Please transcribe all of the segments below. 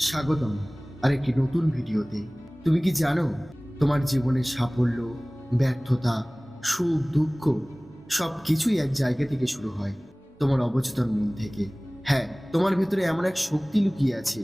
স্বাগতম। আর একটি নতুন ভিডিওতে। তুমি কি জানো, তোমার জীবনের সাফল্য, ব্যর্থতা, সুখ, দুঃখ সব কিছুই এক জায়গা থেকে শুরু হয় তোমার অবচেতন মন থেকে। হ্যাঁ তোমার ভেতরে এমন এক শক্তি লুকিয়ে আছে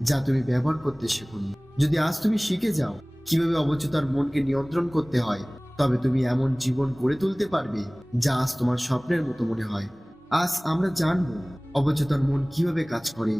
যা তুমি ব্যবহার করতে শেখোনি। যদি আজ তুমি শিখে যাও কীভাবে অবচেতন মনকে নিয়ন্ত্রণ করতে হয়, তবে তুমি এমন জীবন গড়ে তুলতে পারবে যা আজ তোমার স্বপ্নের মতো মনে হয়। আজ আমরা জানব অবচেতন মন কীভাবে কাজ করে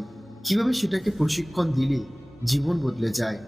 কীভাবে সেটাকে প্রশিক্ষণ দিলে জীবন বদলে যায়?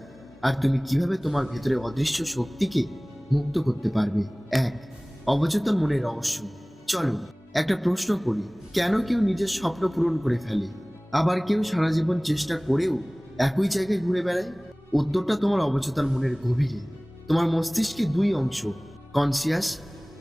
আর তুমি কীভাবে তোমার ভেতরে অদৃশ্য শক্তিকে মুক্ত করতে পারবে? এক, অবচেতন মনের রহস্য। চলো, একটা প্রশ্ন করি। কেন কেউ নিজের স্বপ্ন পূরণ করে ফেলে? আবার কেউ সারা জীবন চেষ্টা করেও একই জায়গায় ঘুরে বেড়ায়? উত্তরটা তোমার অবচেতন মনের গভীরে। তোমার মস্তিষ্কে দুই অংশ কনসিয়াস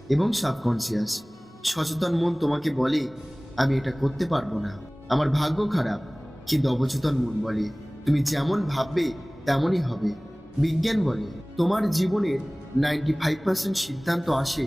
এবং সাবকনসিয়াস সচেতন মন তোমাকে বলে, আমি এটা করতে পারব না। আমার ভাগ্য খারাপ। কিন্তু অবচেতন মন বলে। তুমি যেমন ভাববে, তেমনই হবে। বিজ্ঞান বলে, তোমার জীবনের নাইনটি ফাইভ পার্সেন্ট সিদ্ধান্ত আসে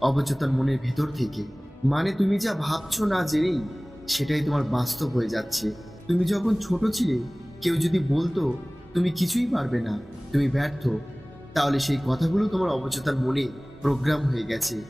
অবচেতন মনের ভেতর থেকে। মানে তুমি যা ভাবছ না জেনেই সেটাই তোমার বাস্তব হয়ে যাচ্ছে। তুমি যখন ছোট ছিলে, কেউ যদি বলতো, তুমি কিছুই পারবে না, তুমি ব্যর্থ, তাহলে সেই কথাগুলো তোমার অবচেতন মনে প্রোগ্রাম হয়ে গেছে।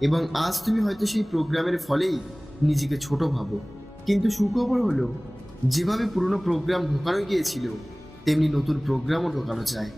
এবং আজ তুমি হয়তো সেই প্রোগ্রামের ফলেই নিজেকে ছোট ভাবো। কিন্তু সুখবর হলো যেভাবে পুরনো প্রোগ্রাম ঢোকানো গিয়েছিল, তেমনি নতুন প্রোগ্রামও ঢোকানো যায়।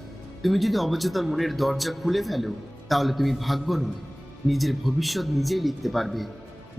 তুমি যদি অবচেতন মনের দরজা খুলে ফেলো, তাহলে তুমি ভাগ্য নয়, নিজের ভবিষ্যৎ নিজেই লিখতে পারবে।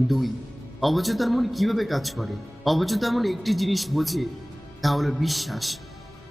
দুই, অবচেতন মন কীভাবে কাজ করে? অবচেতন মন একটি জিনিস বোঝে, তা হলো বিশ্বাস।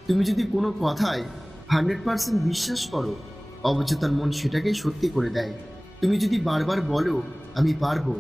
তুমি যদি কোনো কথায় হান্ড্রেড পার্সেন্ট বিশ্বাস করো, অবচেতন মন সেটাকেই সত্যি করে দেয়। তুমি যদি বারবার বলো, আমি পারব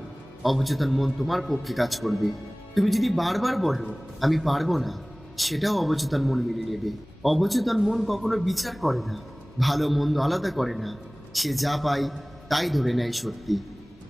অবচেতন মন তোমার পক্ষে কাজ করবে। তুমি যদি বারবার বলো আমি পারব না। সেটাও অবচেতন মন মেনে নেবে। অবচেতন মন কখনো বিচার করে না। ভালো মন্দ আলাদা করে না। সে যা পায়, তাই ধরে নেয় সত্যি।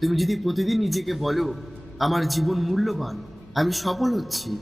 তুমি যদি প্রতিদিন নিজেকে বলো, আমার জীবন মূল্যবান, আমি সফল হচ্ছি,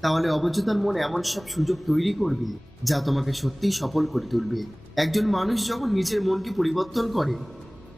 তাহলে অবচেতন মন এমন সব সুযোগ তৈরি করবে, যা তোমাকে সত্যিই সফল করে তুলবে। একজন মানুষ যখন নিজের মনকে পরিবর্তন করে,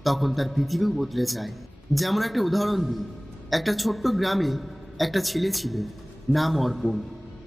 তখন তার পৃথিবীও বদলে যায়। যেমন একটা উদাহরণ দিই। একটা ছোট্ট গ্রামে একটা ছেলে ছিল। নাম অর্পণ।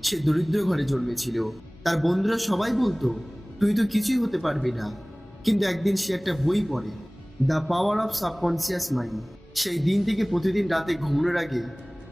সে দরিদ্র ঘরে জন্মেছিল। তার বন্ধুরা সবাই বলতো, তুই তো কিছুই হতে পারবি না। কিন্তু একদিন সে একটা বই পড়ে, the power of subconscious mind. সেই দিন থেকে প্রতিদিন রাতে ঘুমানোর আগে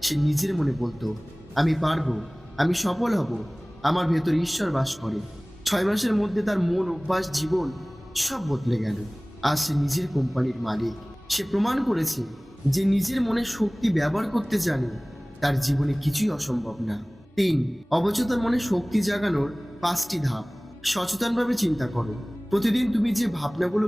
সে নিজের মনে বলতো, আমি পারব, আমি সফল হব। আমার ভেতর ঈশ্বর বাস করে। ছয় মাসের মধ্যে তার মন, অভ্যাস, জীবন সব বদলে গেল। আর সে নিজের কোম্পানির মালিক। সে প্রমাণ করেছে যে নিজের মনে শক্তি ব্যবহার করতে জানে। তার জীবনে কিছুই অসম্ভব না। তিন, অবচেতন মনে শক্তি জাগানোর পাঁচটি ধাপ। সচেতনভাবে চিন্তা করো। প্রতিদিন তুমি যে ভাবনাগুলো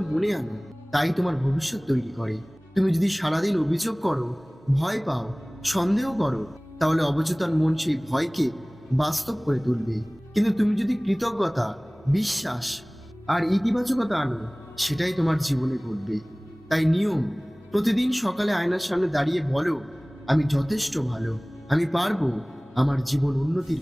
মনে আনো, তাই তোমার ভবিষ্যৎ তৈরি করে। তুমি যদি সারাদিন অভিযোগ করো, ভয় পাও, সন্দেহ করো, তাহলে অবচেতন মন সেই ভয়কে বাস্তব করে তুলবে। কিন্তু তুমি যদি কৃতজ্ঞতা, বিশ্বাস আর ইতিবাচকতা আনো, সেটাই তোমার জীবনে ঘটবে। তাই নিয়ম, প্রতিদিন সকালে আয়নার সামনে দাঁড়িয়ে বলো আমি যথেষ্ট ভালো। আমি পারব আমার জীবন উন্নতির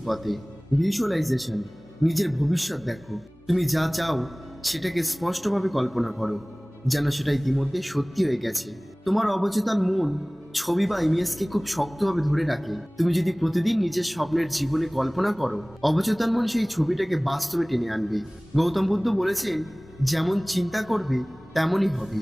পথে। ভিজুয়ালাইজেশন নিজের ভবিষ্যৎ দেখো। তুমি যা চাও সেটাকে স্পষ্টভাবে কল্পনা করো, যেন সেটা ইতিমধ্যে সত্যি হয়ে গেছে। তোমার অবচেতন মন ছবি বা ইমেজকে খুব শক্তভাবে ধরে রাখে। তুমি যদি প্রতিদিন নিজের স্বপ্নের জীবনে কল্পনা করো, অবচেতন মন সেই ছবিটাকে বাস্তবে টেনে আনবে। গৌতম বুদ্ধ বলেছেন, যেমন চিন্তা করবে, তেমনই হবে।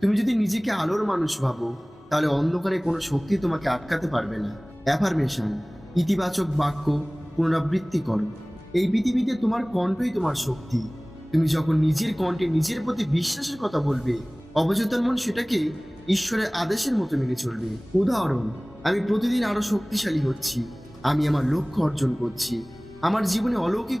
তুমি যদি নিজেকে আলোর মানুষ ভাবো তাহলে অন্ধকারে কোনো শক্তি তোমাকে আটকাতে পারবে না। অ্যাফার্মেশন ইতিবাচক বাক্য, পুনরাবৃত্তি করো। এই পৃথিবীতে তোমার কণ্ঠই তোমার শক্তি। তুমি যখন নিজের কণ্ঠে নিজের প্রতি বিশ্বাসের কথা বলবে, অবচেতন মন সেটাকে ঈশ্বরের আদেশের মতো মেনে চলবে। উদাহরণ, আমি প্রতিদিন আরও শক্তিশালী হচ্ছি। আমি আমার লক্ষ্য অর্জন করছি। আমার জীবনে অলৌকিক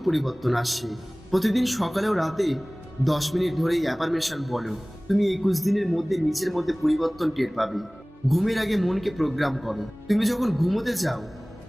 পরিবর্তন আসছে। প্রতিদিন সকালে ও রাতে দশ মিনিট ধরেই অ্যাফার্মেশন বলো। তুমি একুশ দিনের মধ্যে নিজের মধ্যে পরিবর্তন টের পাবে। ঘুমের আগে মনকে প্রোগ্রাম করো। তুমি যখন ঘুমোতে যাও,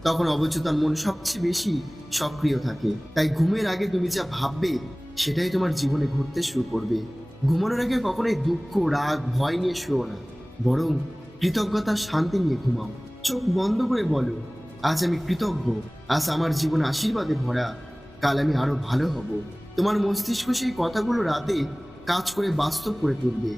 তখন অবচেতন মন সবচেয়ে বেশি সক্রিয় থাকে। তাই ঘুমের আগে তুমি যা ভাববে, সেটাই তোমার জীবনে ঘটতে শুরু করবে। ঘুমানোর আগে কখনোই দুঃখ, রাগ, ভয় নিয়ে শুও না। বরং কৃতজ্ঞতা, শান্তি নিয়ে ঘুমাও। চোখ বন্ধ করে বলো, আজ আমি কৃতজ্ঞ, আজ আমার জীবন আশীর্বাদে ভরা, কাল আমি আরও ভালো হব। তোমার মস্তিষ্ক সেই কথাগুলো রাতে কাজ করে বাস্তব করে তুলবে।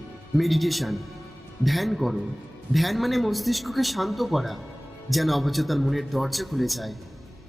মেডিটেশন, ধ্যান করো। ধ্যান মানে মস্তিষ্ককে শান্ত করা, যেন অবচেতন মনের দরজা খুলে যায়।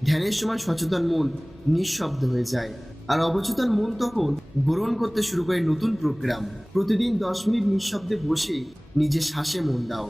ধ্যানের সময় সচেতন মন নিঃশব্দ হয়ে যায়, আর অবচেতন মন তখন গ্রহণ করতে শুরু করে নতুন প্রোগ্রাম। প্রতিদিন দশ মিনিট নিঃশব্দে বসে নিজের শ্বাসে মন দাও।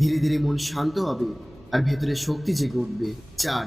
ধীরে ধীরে মন শান্ত হবে, আর ভেতরে শক্তি জেগে উঠবে। চার,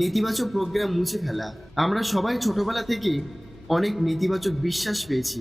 নেতিবাচক প্রোগ্রাম মুছে ফেলা। আমরা সবাই ছোটবেলা থেকে অনেক নেতিবাচক বিশ্বাস পেয়েছি।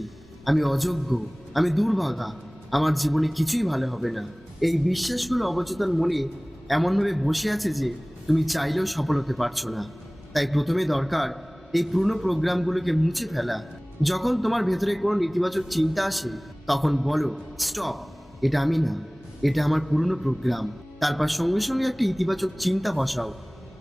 আমি অযোগ্য, আমি দুর্ভাগা, আমার জীবনে কিছুই ভালো হবে না। এই বিশ্বাসগুলো অবচেতন মনে এমনভাবে বসে আছে যে তুমি চাইলেও সফল হতে পারছ না। তাই প্রথমে দরকার এই পুরনো প্রোগ্রামগুলোকে মুছে ফেলা। যখন তোমার ভেতরে কোনো নেতিবাচক চিন্তা আসে, তখন বলো, স্টপ, এটা আমি না, এটা আমার পুরনো প্রোগ্রাম। তারপর সঙ্গে সঙ্গে একটা ইতিবাচক চিন্তা বসাও।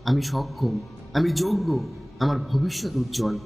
আমি সক্ষম, আমি যোগ্য, আমার ভবিষ্যৎ উজ্জ্বল।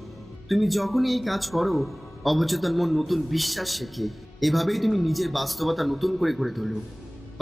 তুমি যখনই এই কাজ করো, অবচেতন মন নতুন বিশ্বাস শেখে। এভাবেই তুমি নিজের বাস্তবতা নতুন করে গড়ে তোলো।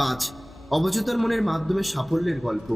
পাঁচ অবচেতন মনের মাধ্যমে সাফল্যের গল্প।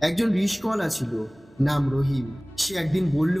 একজন রিস্কওয়ালা ছিল, নাম রহিম। সে একদিন বলল,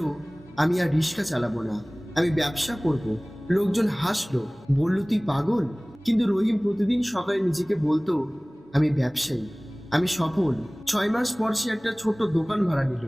আমি আর রিক্সা চালাবো না, আমি ব্যবসা করব। লোকজন হাসলো, বলল, তুই পাগল? কিন্তু রহিম প্রতিদিন সকালে নিজেকে বলতো, আমি ব্যবসায়ী, আমি সফল। ছয় মাস পর সে একটা ছোট দোকান ভাড়া নিল।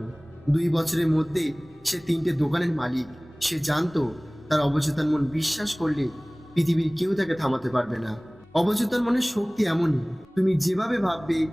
দুই বছরের মধ্যে সে তিনটে দোকানের মালিক। সে জানতো, তার অবচেতন মন বিশ্বাস করলে পৃথিবীর কেউ তাকে থামাতে পারবে না। অবচেতন মনের শক্তি এমনই। তুমি যেভাবে ভাববে,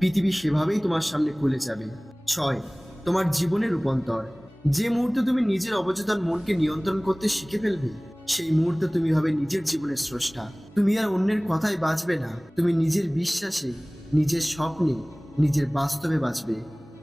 পৃথিবী সেভাবেই তোমার সামনে খুলে যাবে। ছয়, তোমার জীবনের রূপান্তর। যে মুহূর্তে তুমি নিজের অবচেতন মনকে নিয়ন্ত্রণ করতে শিখে ফেলবে, সেই মুহূর্তে তুমি হবে নিজের জীবনের স্রষ্টা। তুমি আর অন্যের কথায় বাঁচবে না। তুমি নিজের বিশ্বাসে, নিজের স্বপ্নে, নিজের বাস্তবে বাঁচবে।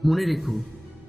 মনে রেখো,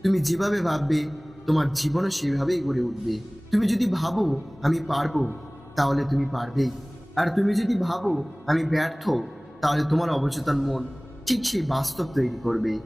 তুমি যেভাবে ভাববে, তোমার জীবনও সেভাবেই গড়ে উঠবে। তুমি যদি ভাবো, আমি পারব, তাহলে তুমি পারবেই। আর তুমি যদি ভাবো আমি ব্যর্থ, তাহলে তোমার অবচেতন মন ঠিক সেই বাস্তব তৈরি করবে।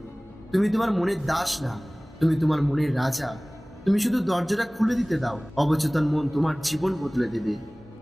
তুমি তোমার মনের দাস না, তুমি তোমার মনের রাজা। তুমি শুধু দরজাটা খুলে দিতে দাও, অবচেতন মন তোমার জীবন বদলে দেবে।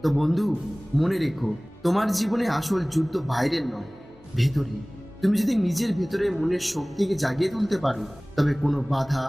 তো বন্ধু, মনে রেখো, তোমার জীবনে আসল যুদ্ধ বাইরের নয়, ভেতরে। তুমি যদি নিজের ভেতরে মনের শক্তিকে জাগিয়ে তুলতে পারো, তবে কোনো বাধা,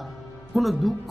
কোনো দুঃখ,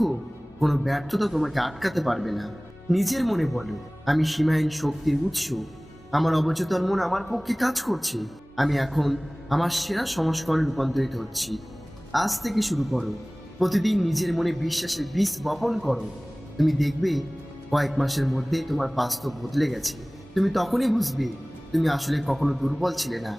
কোনো ব্যর্থতা তোমাকে আটকাতে পারবে না। নিজের মনে বলো, আমি সীমাহীন শক্তির উৎস। আমার অবচেতন মন আমার পক্ষে কাজ করছে। আমি এখন আমার সেরা সংস্করণে রূপান্তরিত হচ্ছি। আজ থেকে শুরু করো। প্রতিদিন নিজের মনে বিশ্বাসের বীজ বপন করো। তুমি দেখবে কয়েক মাসের মধ্যেই তোমার বাস্তব বদলে গেছে। তুমি তখনই বুঝবে তুমি আসলে কখনো দুর্বল ছিলে না।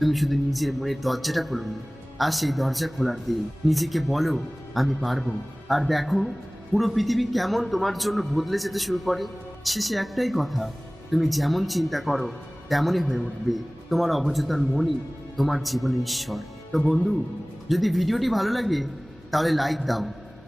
তুমি শুধু নিজের মনের দরজাটা খোলনি। আর সেই দরজা খোলার দিন নিজেকে বলো, আমি পারব। আর দেখো, পুরো পৃথিবী কেমন তোমার জন্য বদলে যেতে শুরু করে? শেষে একটাই কথা তুমি যেমন চিন্তা করো, তেমনই হয়ে উঠবে। তোমার অবচেতন মনই তোমার জীবনের ঈশ্বর। তো বন্ধু, যদি ভিডিওটি ভালো লাগে, তাহলে লাইক দাও।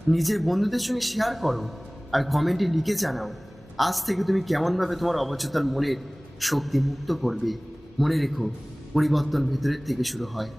নিজের বন্ধুদের সঙ্গে শেয়ার করো আর কমেন্টে লিখে জানাও, আজ থেকে তুমি কেমনভাবে তোমার অবচেতন মনের শক্তি মুক্ত করবে। মনে রেখো, পরিবর্তন ভেতরের থেকে শুরু হয়।